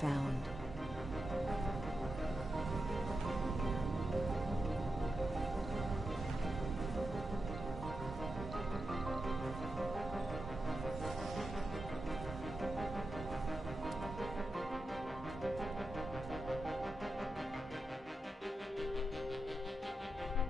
Found.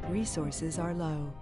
Resources are low.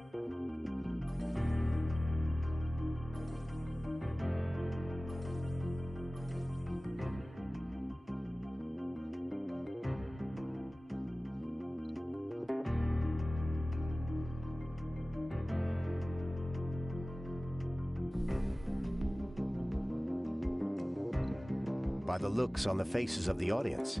Looks on the faces of the audience,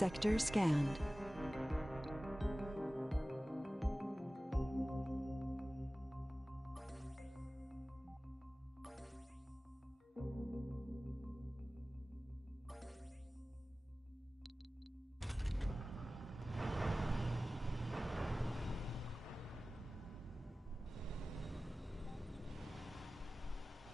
Sector scanned.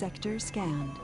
Sector scanned.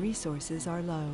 Resources are low.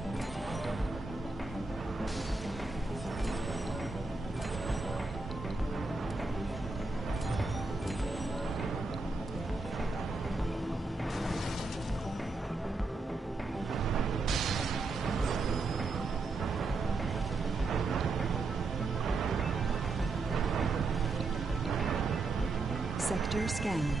Sector scanned.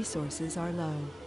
Resources are low.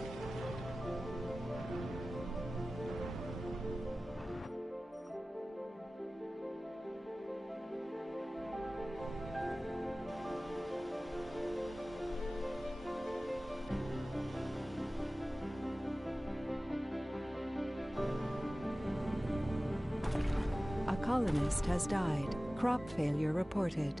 Colonist has died. Crop failure reported.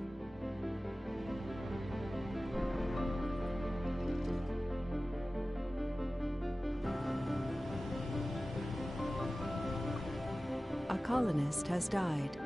A colonist has died.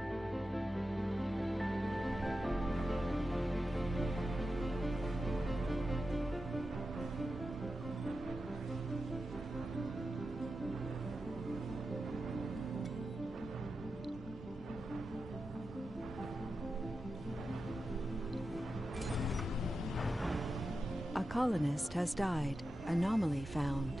Colonist has died. Anomaly found.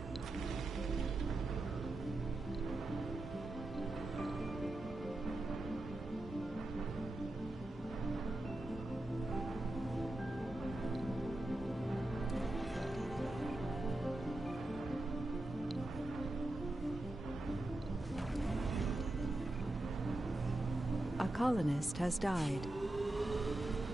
A colonist has died.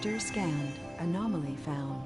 Sector scanned. Anomaly found.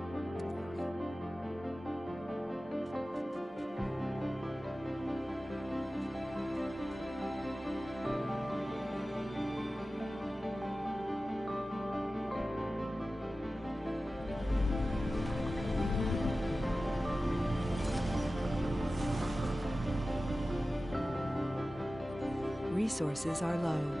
Resources are low.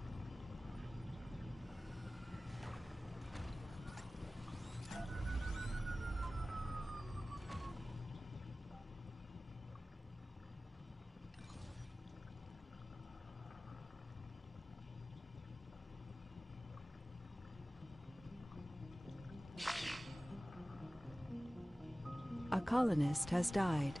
Colonist has died.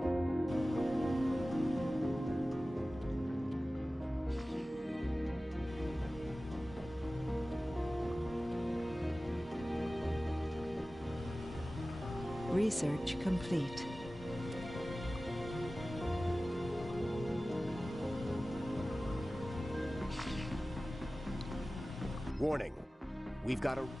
We've got a...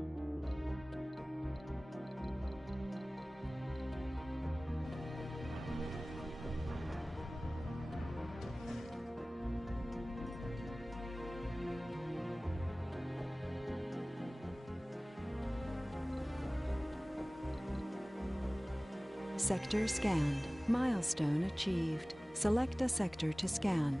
Sector scanned. Milestone achieved. Select a sector to scan.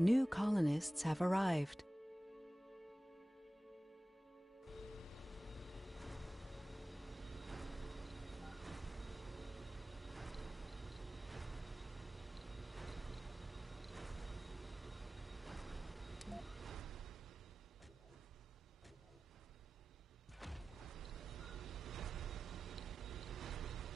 New colonists have arrived.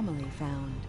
Anomaly found.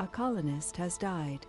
A colonist has died.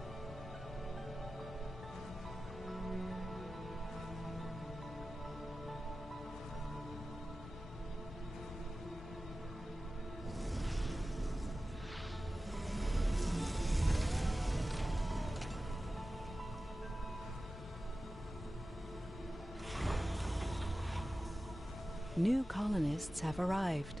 New colonists have arrived.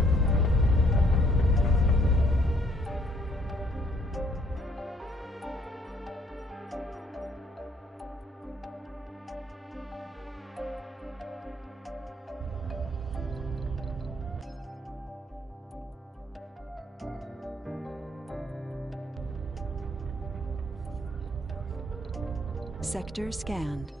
Sector scanned.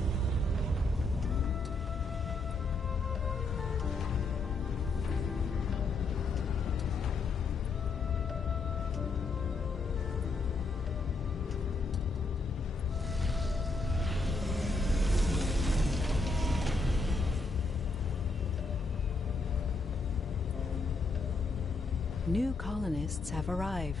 Colonists have arrived.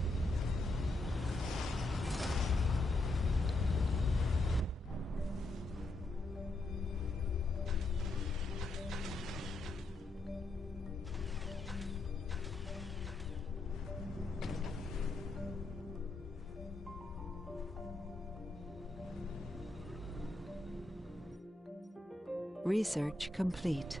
Research complete.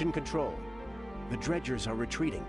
Mission Control. The dredgers are retreating.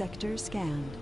Sector scanned.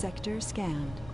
Sector scanned.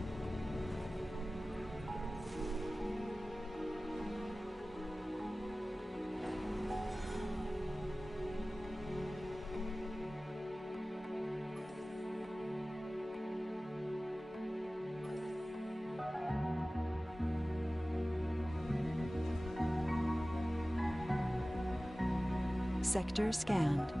Sector scanned.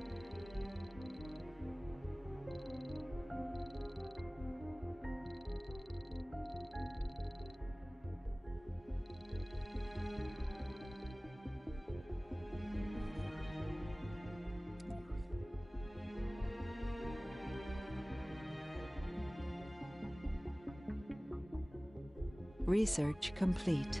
Research complete.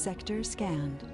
Sector scanned.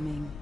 Meteor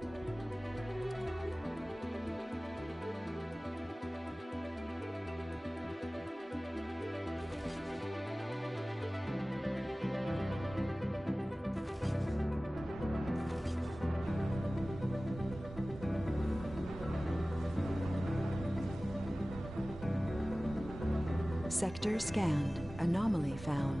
Sector scanned. Anomaly found.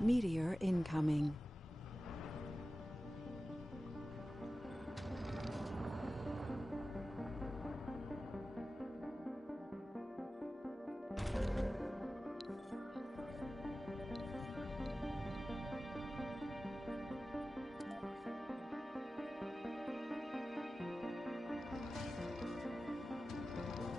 Meteor incoming.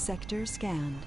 Sector scanned.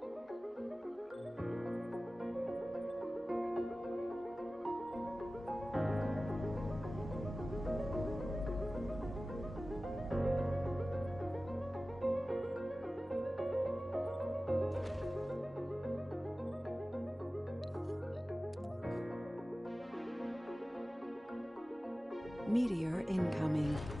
Meteor incoming.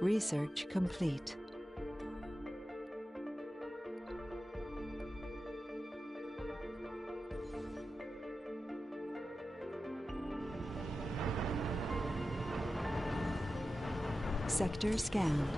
Research complete. Sector scanned.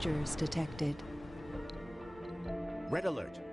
Detected. Red alert.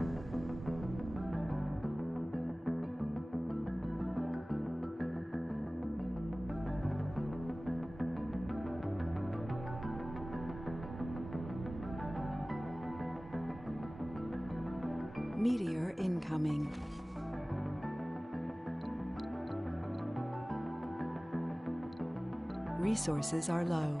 Resources are low.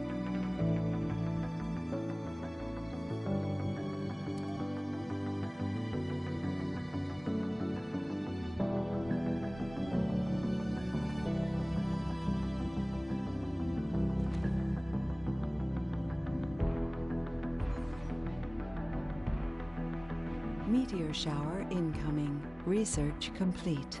Research complete.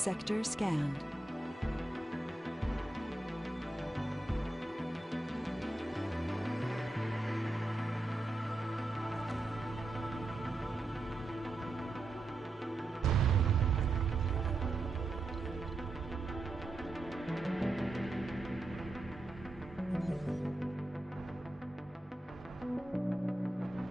Sector scanned.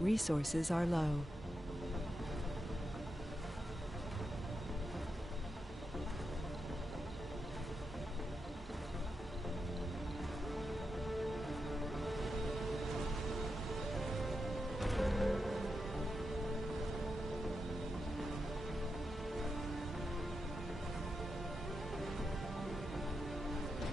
Resources are low.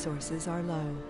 Resources are low.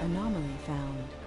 Anomaly found.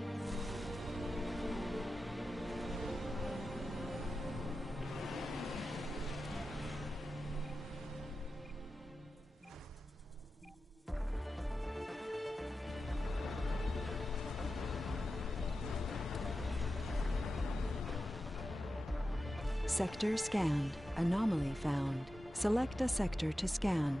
Sector scanned. Anomaly found. Select a sector to scan.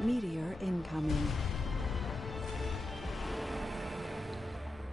Meteor incoming.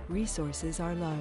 Resources are low.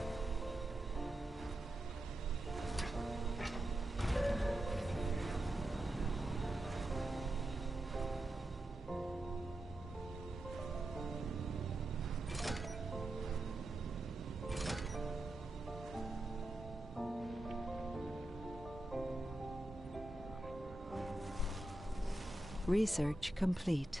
Research complete.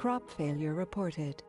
Crop failure reported.